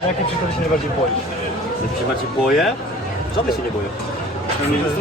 Jakiej przeszkody się najbardziej boisz? Jak się bardziej boję? Żadnej się nie boję.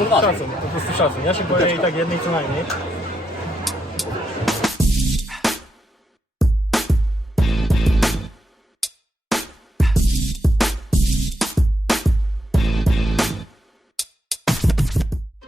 Szacun, po prostu szacun. Ja się boję i tak jednej co najmniej.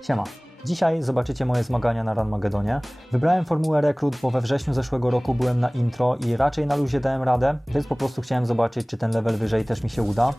Siema. Dzisiaj zobaczycie moje zmagania na Ranmagedonie. Wybrałem formułę rekrut, bo we wrześniu zeszłego roku byłem na intro i raczej na luzie dałem radę, więc po prostu chciałem zobaczyć, czy ten level wyżej też mi się uda.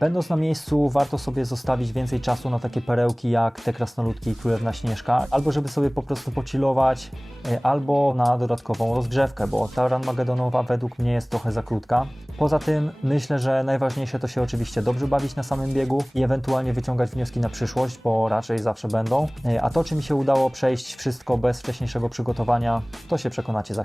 Będąc na miejscu, warto sobie zostawić więcej czasu na takie perełki jak te krasnoludki i królewna Śnieżka, albo żeby sobie po prostu pochillować, y, albo na dodatkową rozgrzewkę, bo ta Ranmagedonowa według mnie jest trochę za krótka. Poza tym myślę, że najważniejsze to się oczywiście dobrze bawić na samym biegu i ewentualnie wyciągać wnioski na przyszłość, bo raczej zawsze będą. A to, czy mi się udało przejść wszystko bez wcześniejszego przygotowania, to się przekonacie za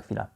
chwilę.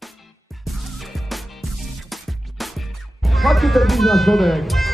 Chodźcie teraz na.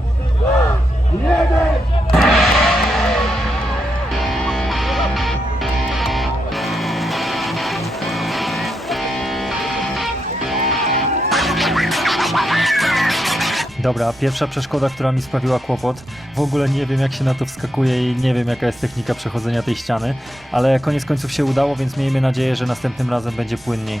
Dobra, pierwsza przeszkoda, która mi sprawiła kłopot. W ogóle nie wiem, jak się na to wskakuje i nie wiem, jaka jest technika przechodzenia tej ściany, ale koniec końców się udało, więc miejmy nadzieję, że następnym razem będzie płynniej.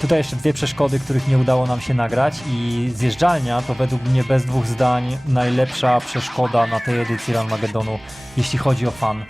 Tutaj jeszcze dwie przeszkody, których nie udało nam się nagrać i zjeżdżalnia to według mnie bez dwóch zdań najlepsza przeszkoda na tej edycji Ranmagedonu, jeśli chodzi o fan.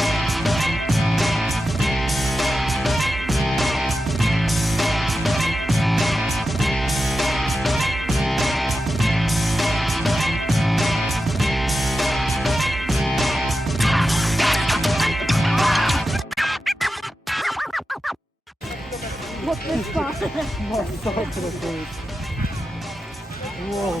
Wow.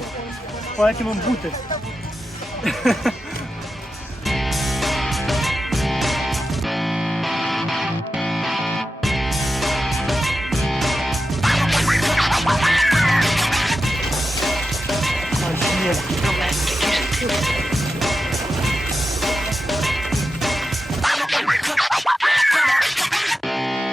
O, jakie mam buty.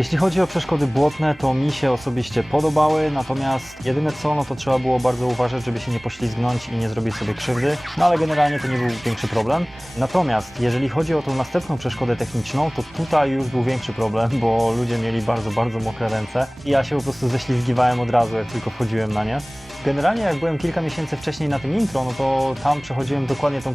Jeśli chodzi o przeszkody błotne, to mi się osobiście podobały, natomiast jedyne co, no to trzeba było bardzo uważać, żeby się nie poślizgnąć i nie zrobić sobie krzywdy, no ale generalnie to nie był większy problem. Natomiast jeżeli chodzi o tą następną przeszkodę techniczną, to tutaj już był większy problem, bo ludzie mieli bardzo, bardzo mokre ręce i ja się po prostu ześlizgiwałem od razu, jak tylko wchodziłem na nie. Generalnie jak byłem kilka miesięcy wcześniej na tym intro, no to tam przechodziłem dokładnie tą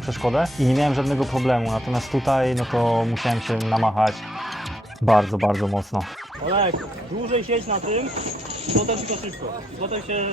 przeszkodę i nie miałem żadnego problemu, natomiast tutaj no to musiałem się namachać bardzo, bardzo mocno. Olek, dłużej siedź na tym, potem tylko szybko. Potem się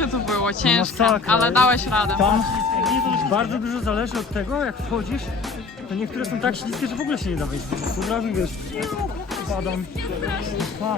Ciężkie to było, ciężkie, masakra. ale dałeś radę. Tam bardzo dużo zależy od tego, jak wchodzisz, to niektóre są tak śliskie, że w ogóle się nie da wejść. Od razu wiesz, padam. No.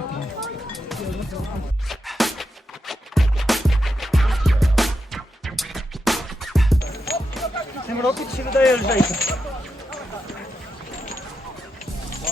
W tym roku ci się wydaje lżejsze.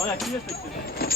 O, jaki jesteś ty?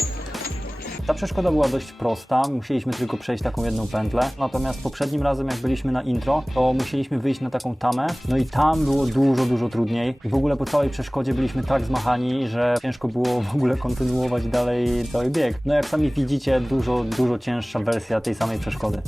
Ta przeszkoda była dość prosta, musieliśmy tylko przejść taką jedną pętlę. Natomiast poprzednim razem, jak byliśmy na intro, to musieliśmy wyjść na taką tamę. No i tam było dużo, dużo trudniej. I w ogóle po całej przeszkodzie byliśmy tak zmachani, że ciężko było w ogóle kontynuować dalej cały bieg. No jak sami widzicie, dużo, dużo cięższa wersja tej samej przeszkody.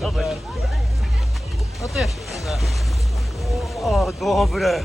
Dawaj. No to jeszcze. O, dobre.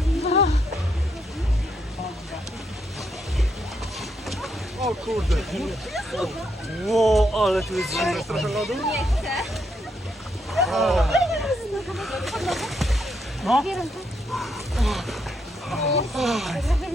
O kurde. Ło, ale tu jest zimno. Trochę lodu? No.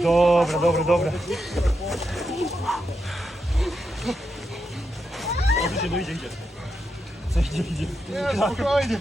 Dobra, dobra, dobra. Może się dojdzie gdzie. Coś idzie, idzie. Nie, spokojnie.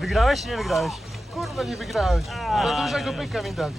Wygrałeś czy nie wygrałeś? Kurwa nie wygrałeś. Za dużego pyka mi dali.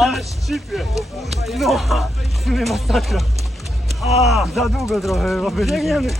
Ale szczypie. No, w sumie masakra. A, za długo trochę chyba będzie. Biegniemy.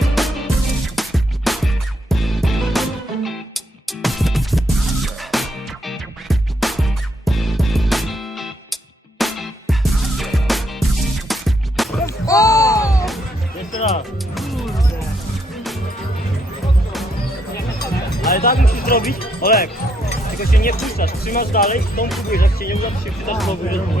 Trzymasz dalej, tą próbujesz, jak się nie uda, to się chwytasz znowu i znowu.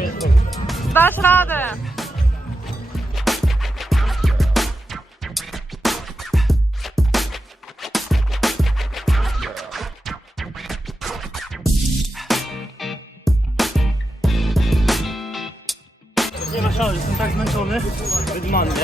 Dasz radę. Nie ma szans, jestem tak zmęczony. Wydman, nie?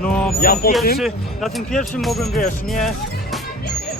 No, Ja ten po tym- pierwszy, na tym pierwszym mogłem, wiesz, nie...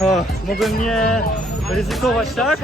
O, mogłem nie ryzykować, tak?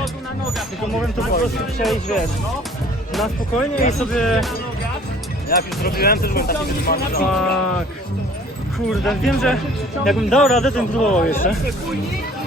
Tylko mogłem to po prostu przejść, wiesz, na spokojnie i sobie... Jak już zrobiłem, też byłem taki. Tak. Kurde, wiem, że jakbym dał radę, to bym próbował jeszcze.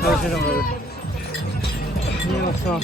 Ale dam rady. Nie no co.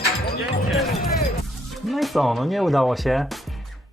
No i co, no nie udało się.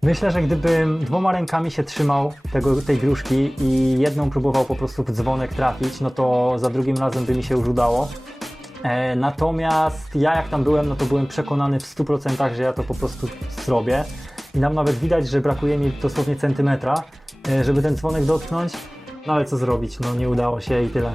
Myślę, że gdybym dwoma rękami się trzymał tego, tej gruszki i jedną próbował po prostu w dzwonek trafić, no to za drugim razem by mi się już udało. E, natomiast ja jak tam byłem, no to byłem przekonany w 100%, że ja to po prostu zrobię. I nam nawet widać, że brakuje mi dosłownie centymetra, e, żeby ten dzwonek dotknąć. No ale co zrobić, no nie udało się i tyle.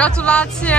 Gratulacje.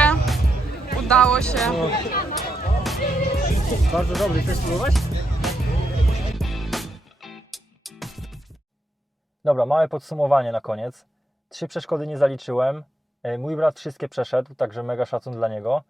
Udało się. Bardzo dobry, chcesz spróbować? Dobra, małe podsumowanie na koniec. Trzy przeszkody nie zaliczyłem. E, Mój brat wszystkie przeszedł, także mega szacun dla niego.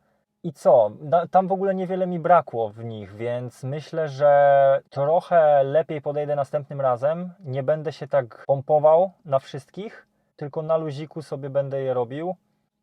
I co? Tam w ogóle niewiele mi brakło w nich, więc myślę, że trochę lepiej podejdę następnym razem. Nie będę się tak pompował na wszystkich, tylko na luziku sobie będę je robił.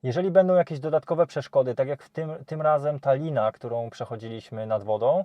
Jeżeli będą jakieś dodatkowe przeszkody, tak jak w tym, tym razem ta lina, którą przechodziliśmy nad wodą,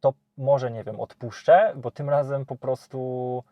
to może, nie wiem, odpuszczę, bo tym razem po prostu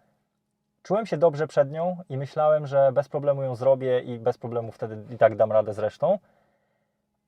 czułem się dobrze przed nią i myślałem, że bez problemu ją zrobię i bez problemu wtedy i tak dam radę z resztą.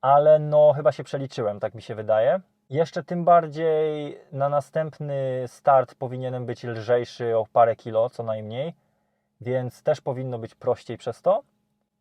Ale no, chyba się przeliczyłem, tak mi się wydaje. Jeszcze tym bardziej na następny start powinienem być lżejszy o parę kilo co najmniej, więc też powinno być prościej przez to.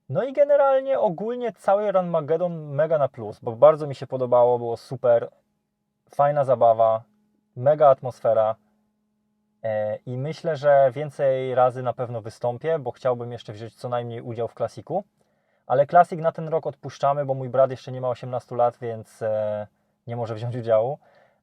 No i generalnie ogólnie cały Run Magedon mega na plus, bo bardzo mi się podobało, było super, fajna zabawa, mega atmosfera e, i myślę, że więcej razy na pewno wystąpię, bo chciałbym jeszcze wziąć co najmniej udział w klasiku. Ale klasik na ten rok odpuszczamy, bo mój brat jeszcze nie ma 18 lat, więc e, nie może wziąć udziału.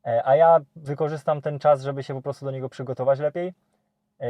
E, a ja wykorzystam ten czas, żeby się po prostu do niego przygotować lepiej.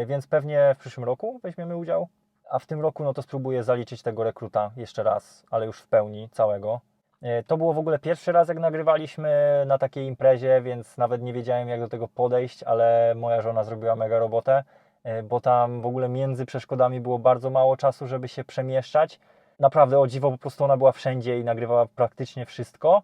Więc pewnie w przyszłym roku weźmiemy udział. A w tym roku no to spróbuję zaliczyć tego rekruta jeszcze raz, ale już w pełni całego. E, To było w ogóle pierwszy raz, jak nagrywaliśmy na takiej imprezie, więc nawet nie wiedziałem, jak do tego podejść, ale moja żona zrobiła mega robotę, e, bo tam w ogóle między przeszkodami było bardzo mało czasu, żeby się przemieszczać. Naprawdę o dziwo, po prostu ona była wszędzie i nagrywała praktycznie wszystko.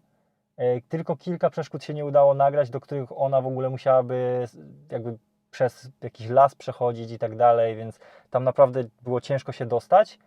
E, Tylko kilka przeszkód się nie udało nagrać, do których ona w ogóle musiałaby jakby przez jakiś las przechodzić i tak dalej, więc tam naprawdę było ciężko się dostać.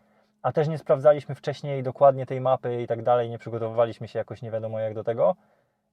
A też nie sprawdzaliśmy wcześniej dokładnie tej mapy i tak dalej, nie przygotowywaliśmy się jakoś nie wiadomo jak do tego.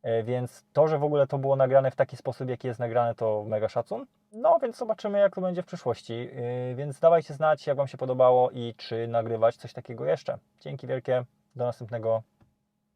E, Więc to, że w ogóle to było nagrane w taki sposób, jaki jest nagrane, to mega szacun. No więc zobaczymy, jak to będzie w przyszłości. Yy, Więc dawajcie znać, jak Wam się podobało i czy nagrywać coś takiego jeszcze. Dzięki wielkie, do następnego.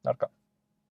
Narka.